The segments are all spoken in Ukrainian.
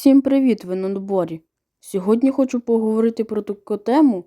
Усім привіт, ви на доборі. Сьогодні хочу поговорити про таку тему,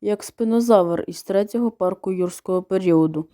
як спинозавр із третього парку юрського періоду.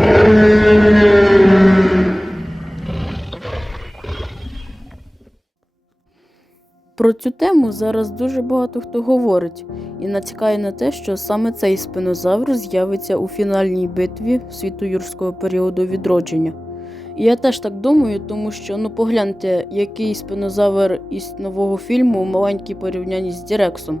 Про цю тему зараз дуже багато хто говорить і натякає на те, що саме цей спинозавр з'явиться у фінальній битві світоюрського періоду відродження. Я теж так думаю, тому що ну погляньте, який спинозавр із нового фільму маленький порівнянні з Дірексом.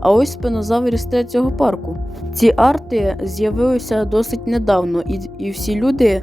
А ось спинозавр із третього парку. Ці арти з'явилися досить недавно, і, і всі люди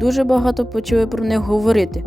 дуже багато почали про них говорити.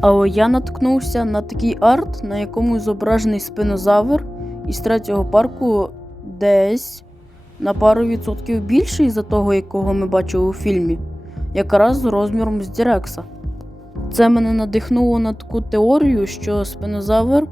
Але я наткнувся на такий арт, на якому зображений спинозавр із третього парку десь на пару відсотків більший за того, якого ми бачили у фільмі, якраз розміром з Дірекса. Це мене надихнуло на таку теорію, що спинозавр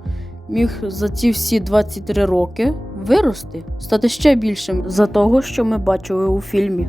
міг за ці всі 23 роки вирости, стати ще більшим за того, що ми бачили у фільмі.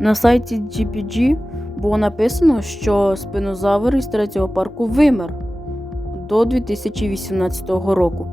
На сайті GPG було написано, що спинозавр із третього парку вимер до 2018 року.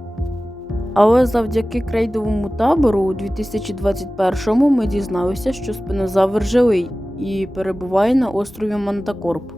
Але завдяки крейдовому табору у 2021-му ми дізналися, що спинозавр живий і перебуває на острові Мантакорп.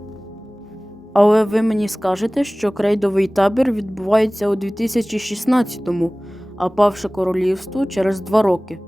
Але ви мені скажете, що крейдовий табір відбувається у 2016-му, а павше королівство через два роки.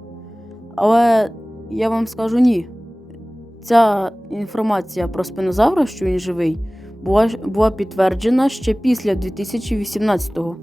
Але я вам скажу ні. Ця інформація про спинозавра, що він живий, була, була підтверджена ще після 2018-го.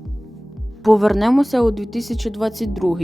Повернемося у 2022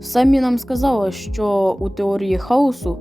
Самі нам сказали, що у теорії хаосу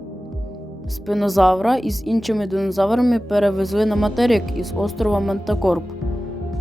спинозавра із іншими динозаврами перевезли на материк із острова Мантакорп,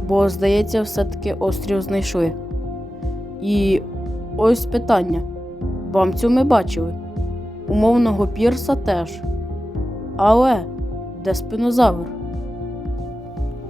бо, здається, все-таки острів знайшли. І ось питання: бамцю ми бачили. Умовного пірса теж. Але де спинозавр?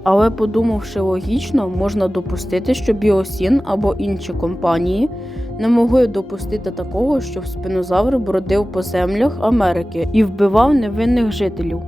Але подумавши логічно, можна допустити, що Біосін або інші компанії не могли допустити такого, щоб спинозавр бродив по землях Америки і вбивав невинних жителів.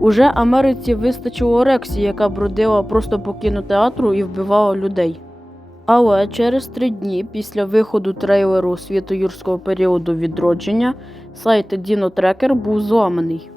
Уже Америці вистачило Рексі, яка бродила просто по кінотеатру і вбивала людей. Але через три дні після виходу трейлеру світоюрського періоду відродження сайт DinoTracker був зламаний.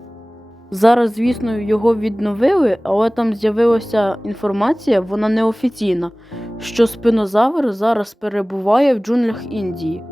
Зараз, звісно, його відновили, але там з'явилася інформація, вона неофіційна, що спинозавр зараз перебуває в джунглях Індії.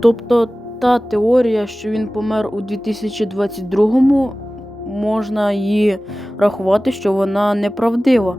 Тобто та теорія, що він помер у 2022-му, можна її рахувати, що вона неправдива.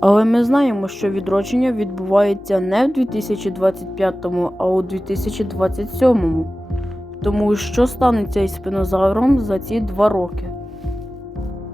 Але ми знаємо, що відродження відбувається не в 2025-му, а у 2027-му. Тому що станеться із спинозавром за ці два роки.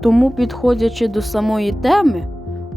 Тому, підходячи до самої теми,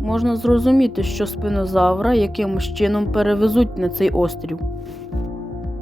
можна зрозуміти, що спинозавра якимось чином перевезуть на цей острів.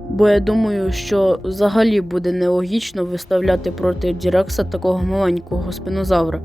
Бо я думаю, що взагалі буде нелогічно виставляти проти Дірекса такого маленького спинозавра.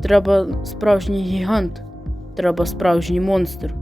Треба справжній гігант, треба справжній монстр.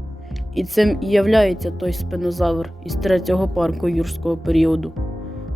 І цим і являється той спинозавр із третього парку юрського періоду.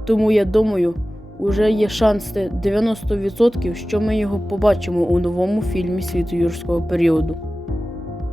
Тому я думаю, уже є шанси 90%, що ми його побачимо у новому фільмі світу юрського періоду.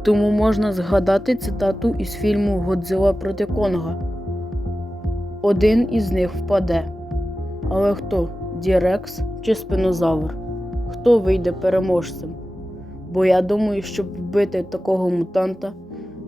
Тому можна згадати цитату із фільму Годзила проти Конга. Один із них впаде. Але хто? Дірекс чи спинозавр? Хто вийде переможцем? Бо я думаю, щоб вбити такого мутанта,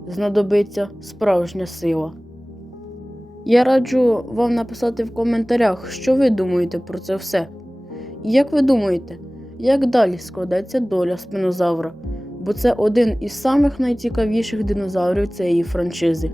знадобиться справжня сила. Я раджу вам написати в коментарях, що ви думаєте про це все. Як ви думаєте, як далі складеться доля спинозавра? Бо це один із самих найцікавіших динозаврів цієї франшизи.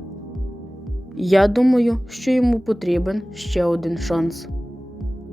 Я думаю, що йому потрібен ще один шанс.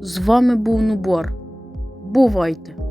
З вами був Нубор. Бувайте!